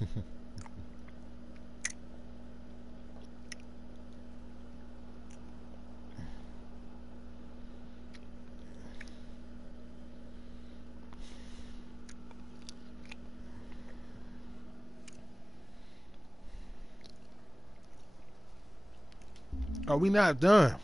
Are we not done?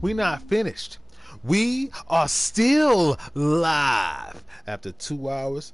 We not finished. We are still live. After two hours,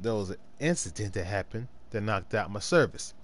there was an incident that happened that knocked out my service.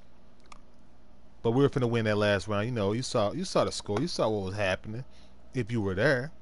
But we were finna win that last round. You know, you saw you saw the score. You saw what was happening. If you were there.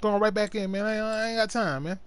Going right back in, man. I, I ain't got time, man.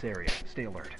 This area. Stay alert.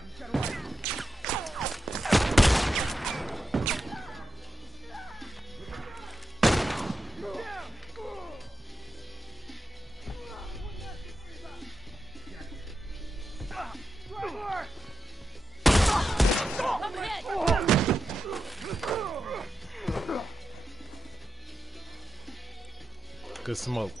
And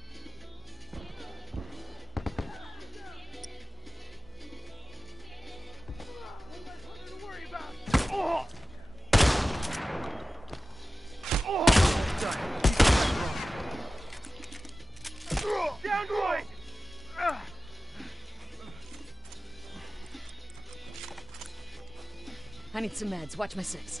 need some meds. Watch my six.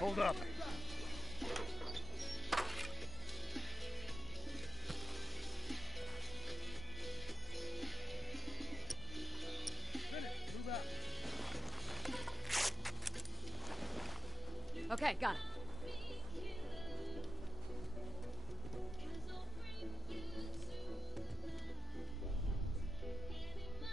Hold up.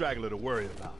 straggler to worry about.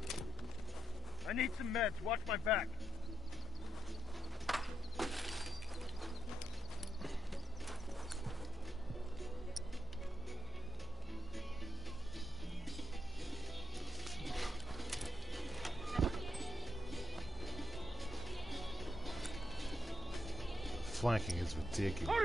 I need some meds. Watch my back. Flanking is ridiculous.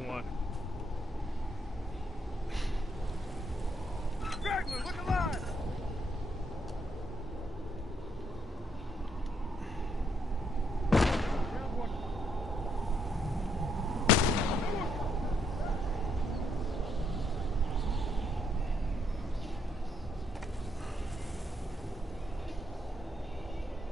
one.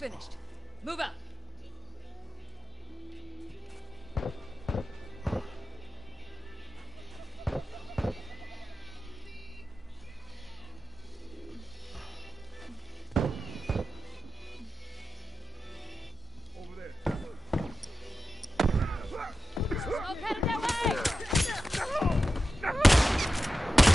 Finished. Move out.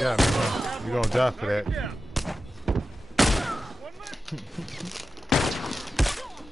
die, man. You're gonna die for that.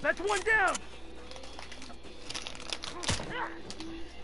That's one down!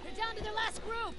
They're down to their last group!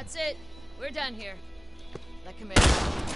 That's it. We're done here. Let Commander.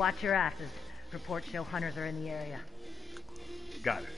Watch your asses. Reports show hunters are in the area. Got it.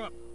Up.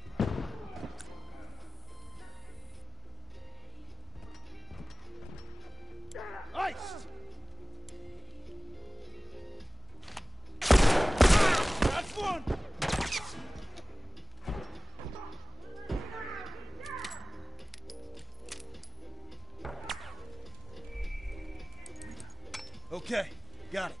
Okay, got it.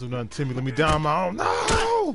Do nothing to me. Let me down my own. No!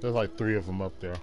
There's like three of them up there.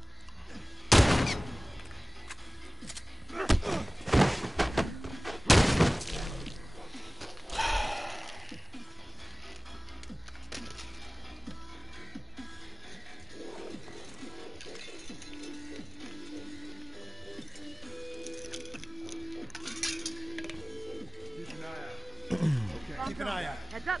Keep an eye out. Heads up.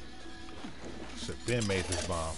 Shit, Ben made this bomb.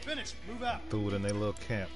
Finish. Move out. Threw it in their little camp.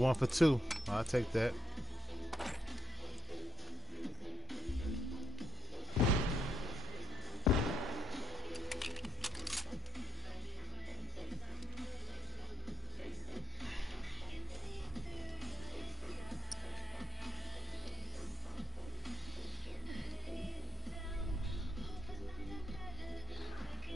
One for two. I'll take that.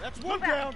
That's one down.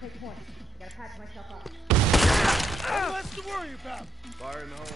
Take point. Gotta patch myself up. Nothing less to worry about. Fire in the hole.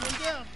One down.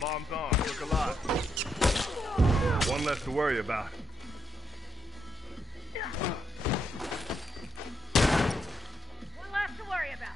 Bombs on. Look alive. One less to worry about. One less to worry about.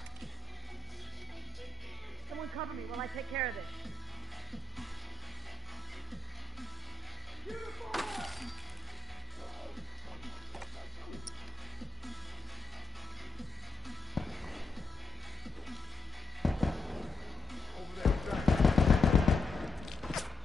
Someone cover me while I take care of this.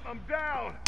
I'm down.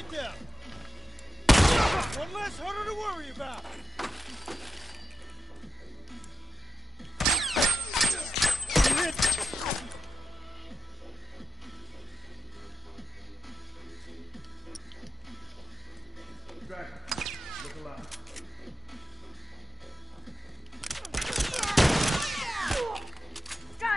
Target down. One less hunter to worry about.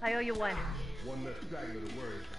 I owe you one. One less straggler to worry about.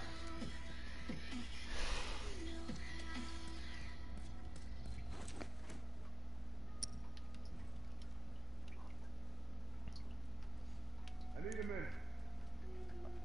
I need a minute.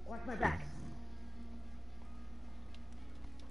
Watch my back.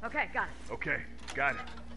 Okay, got it. Okay, got it.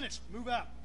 Finished. Move out.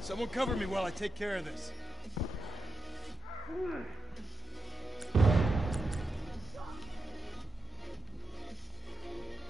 Someone cover me while I take care of this.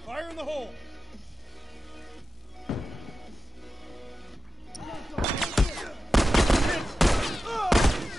Fire in the hole.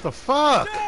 The fuck?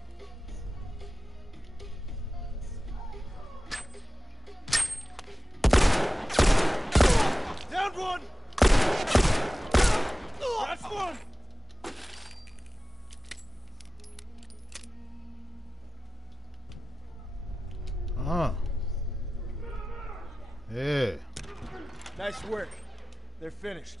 Finished.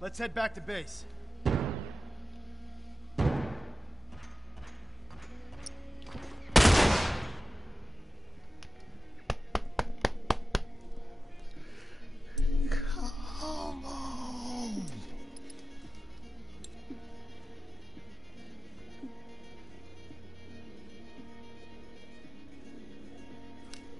Let's head back to base.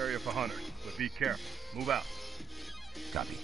Area for Hunter, but be careful. Move out. Copy.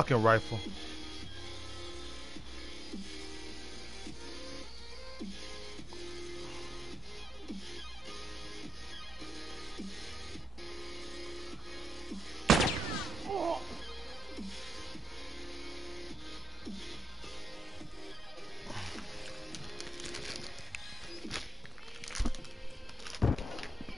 Fucking rifle.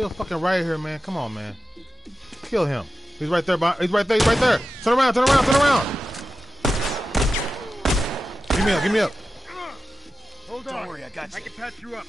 Still fucking right here, man. Come on, man. Kill him. He's right there. By, he's right there. He's right there. Turn around. Turn around. Turn around. Give me up. Give me up. Hold on. Don't worry, I got you. I can patch you up.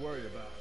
Worry about.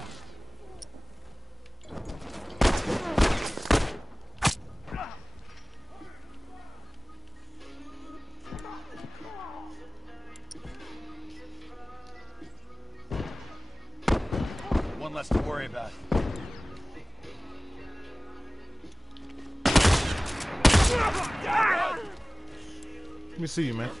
See you, man.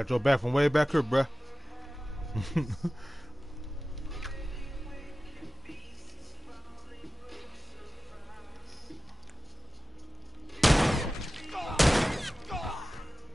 I drove back from way back here, bruh.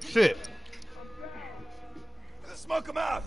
Shit. Smoke him out!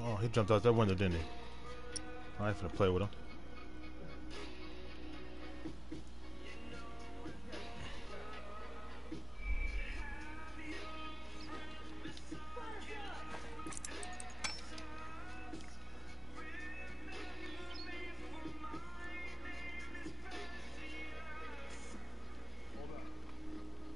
Oh, he jumped out that window, didn't he? I ain't finna play with him.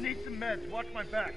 Need some meds. Watch my back.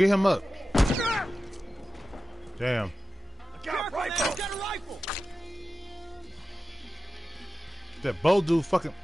Get him up. Damn. Got rifle! Got a rifle! That bow dude fucking.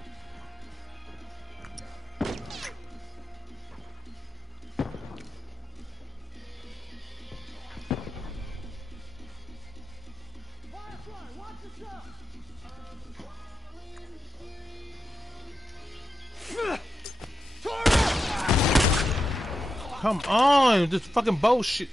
Fucking bullshit.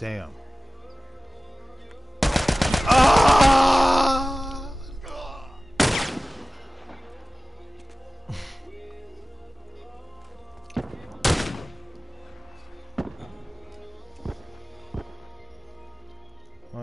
Damn. Ah!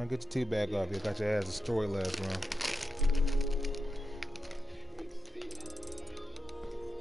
Get your tea bag off. You got your ass story last round.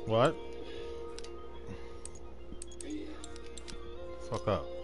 What? Fuck up.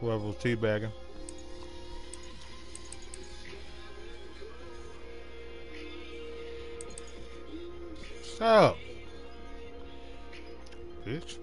Whoever was teabagging. Stop. Bitch.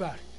The Finished.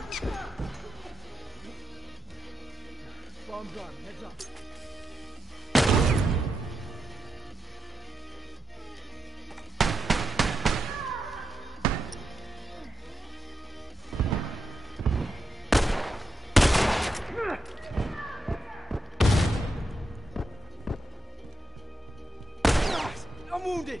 wounded.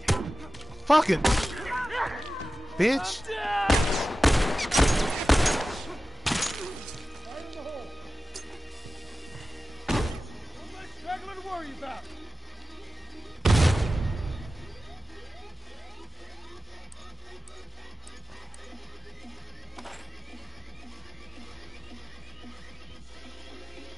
Fucking bitch.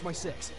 Watch my six.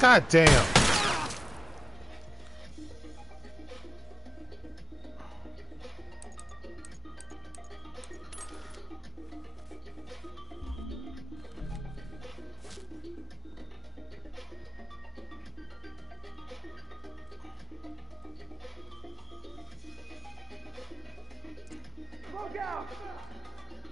God damn.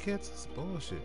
kids is bullshit.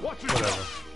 Whatever.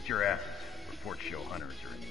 Watch your asses. Report show hunters are in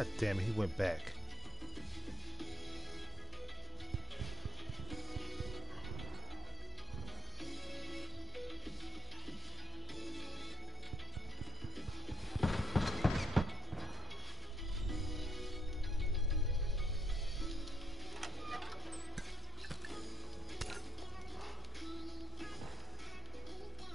God damn it, he went back.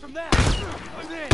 From that. I'm in.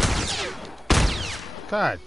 God.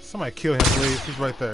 Somebody kill him, please. He's right there.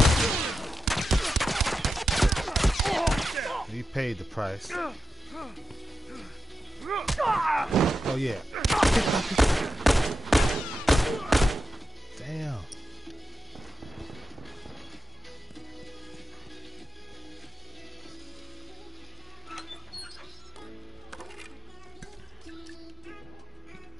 He paid the price.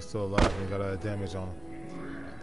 He's still alive and got a lot of damage on him.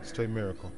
Straight miracle.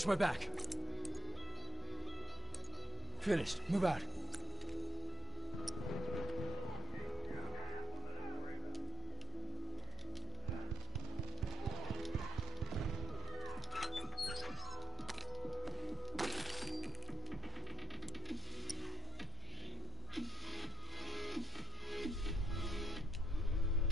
Watch my back. Finished. Move out.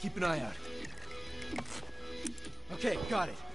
Keep an eye out. Okay, got it.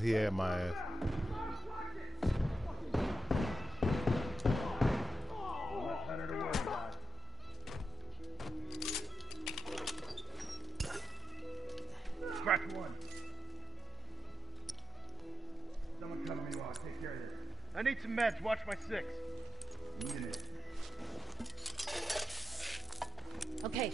Man. He had my ass.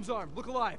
Bomb's armed. Look alive.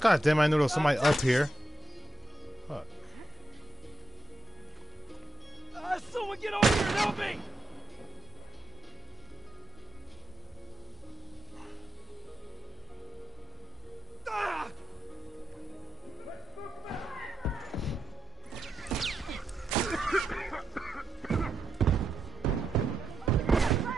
God damn, I knew there was somebody up here.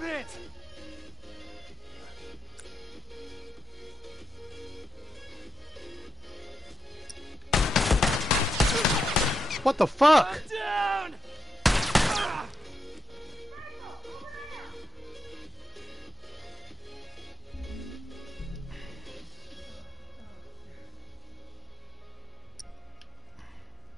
I'm hit!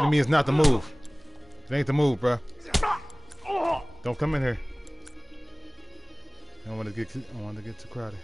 Fighting me is not the move. It ain't the move, bro. Don't come in here. I don't want to get. I want to get too crowded.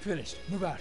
Finished. Move out.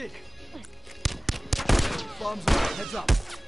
I'm. Bombs up. Heads up.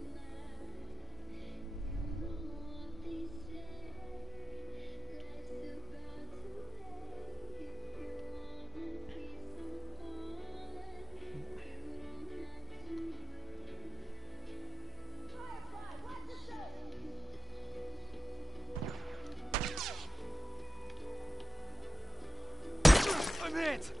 I'm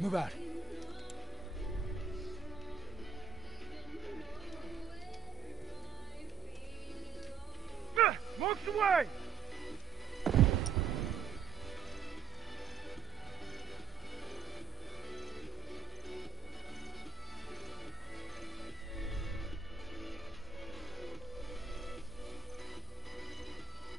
Move out.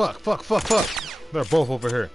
Fuck, fuck, fuck, fuck. They're both over here.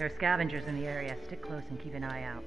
There are scavengers in the area. Stick close and keep an eye out.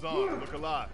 Bombs on. Look alive.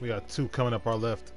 We got two coming up our left.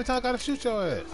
Many times I gotta shoot your ass?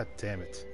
God damn it.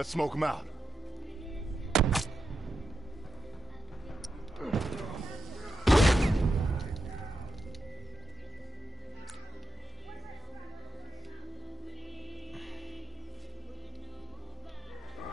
Let's smoke him out.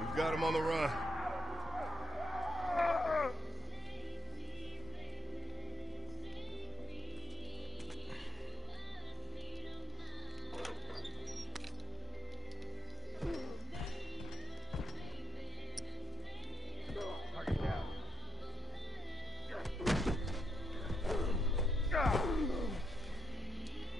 We've got him on the run.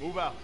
Move out.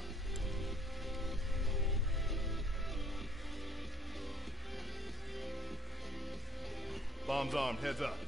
Bombs armed, heads up.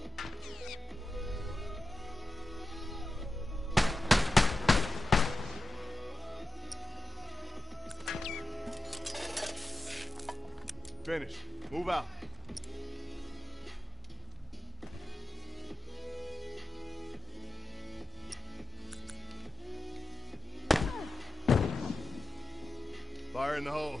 in the hole.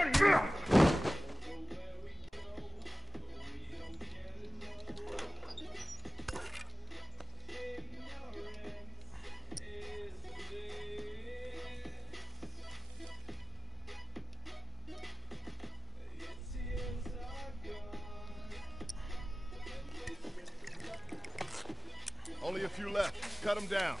Them down.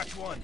Scratch one.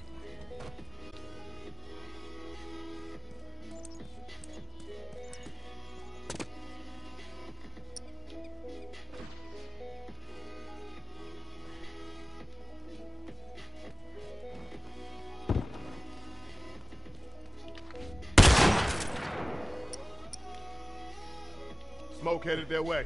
Smoke headed their way.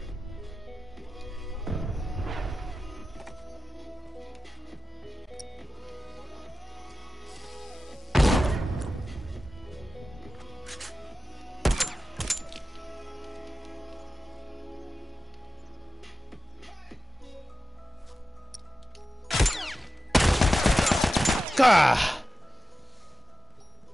God.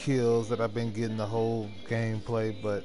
Kills that I've been getting the whole gameplay, but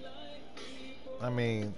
I mean,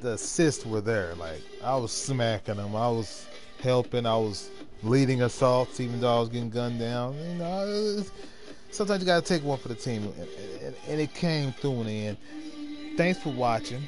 the assists were there. Like I was smacking them, I was helping, I was leading assaults, even though I was getting gunned down. You know, sometimes you gotta take one for the team, and, and, and it came through in the end. Thanks for watching.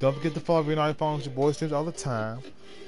Don't forget to follow me on iPhones, your boy streams all the time.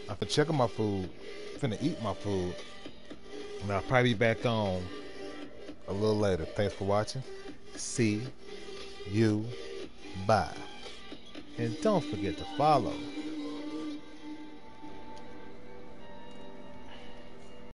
I'm finna check on my food, finna eat my food. And I'll probably be back on a little later. Thanks for watching. See you. Bye. And don't forget to follow.